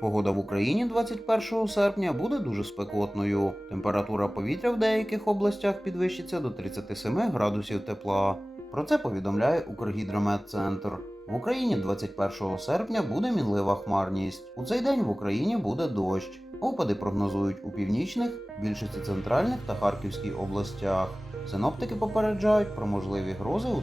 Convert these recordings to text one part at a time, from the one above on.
Погода в Україні 21 серпня буде дуже спекотною. Температура повітря в деяких областях підвищиться до 37 градусів тепла. Про це повідомляє Укргідрометцентр. В Україні 21 серпня буде мінлива хмарність. У цей день в Україні буде дощ. Опади прогнозують у північних, більшості центральних та Харківській областях. Синоптики попереджають про можливі грози у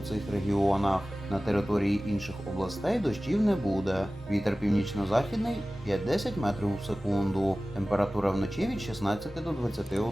цих регіонах. На території інших областей дощів не буде. Вітер північно-західний 5-10 метрів у секунду. Температура вночі від 16 до 21.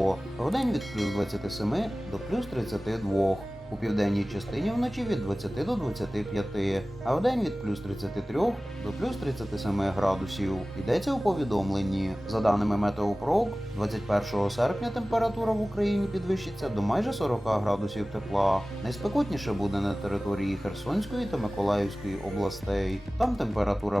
Вдень від плюс 27 до плюс 32. У південній частині вночі від 20 до 25, а вдень від плюс 33 до плюс 37 градусів. Йдеться у повідомленні. За даними Метеопрок, 21 серпня температура в Україні підвищиться до майже 40 градусів тепла. Найспекотніше буде на території Херсонської та Миколаївської областей. Там температура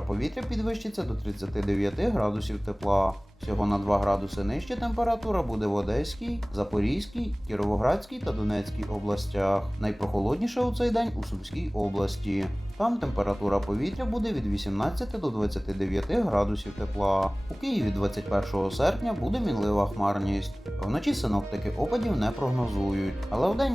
повітря підвищиться до 39 градусів тепла. Всього на 2 градуси нижче температура буде в Одеській, Запорізькій, Кіровоградській та Донецькій областях. Найпрохолодніше у цей день у Сумській області. Там температура повітря буде від 18 до 29 градусів тепла. У Києві 21 серпня буде мінлива хмарність. Вночі синоптики опадів не прогнозують, але вдень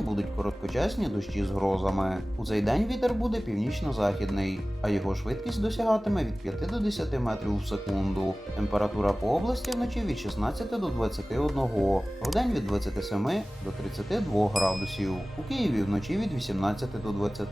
будуть короткочасні дощі з грозами. У цей день вітер буде північно-західний, а його швидкість досягатиме від 5 до 10 метрів в секунду. Температура по області вночі від 16 до 21, вдень від 27 до 32 градусів. У Києві вночі від 18 до 20,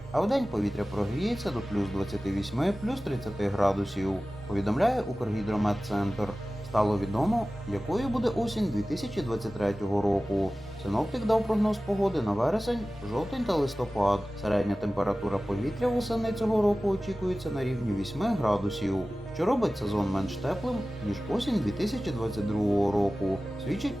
а вдень повітря прогріється до плюс 28, плюс 30 градусів. Повідомляє Укргідрометцентр. Стало відомо, якою буде осінь 2023 року. Синоптик дав прогноз погоди на вересень, жовтень та листопад. Середня температура повітря восени цього року очікується на рівні 8 градусів, що робить сезон менш теплим, ніж осінь 2022 року, свідчить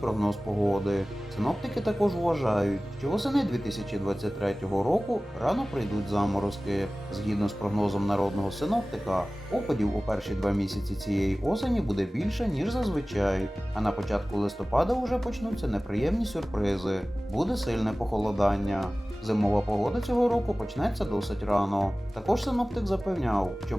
прогноз погоди. Синоптики також вважають, що восени 2023 року рано прийдуть заморозки. Згідно з прогнозом народного синоптика, опадів у перші два місяці цієї осені буде більше, ніж зазвичай. А на початку листопада вже почнуться неприємні сюрпризи. Буде сильне похолодання. Зимова погода цього року почнеться досить рано. Також синоптик запевняв, що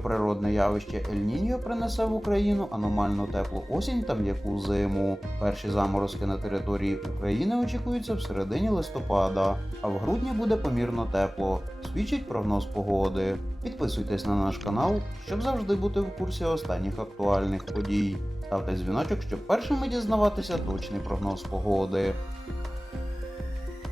природне явище Ель-Ніньо принесе в Україну аномально теплу осінь та м'яку зиму. Перші заморозки на території України очікуються в середині листопада, а в грудні буде помірно тепло. Свідчить прогноз погоди. Підписуйтесь на наш канал, щоб завжди бути в курсі останніх актуальних подій. Ставте дзвіночок, щоб першими дізнаватися точний прогноз погоди.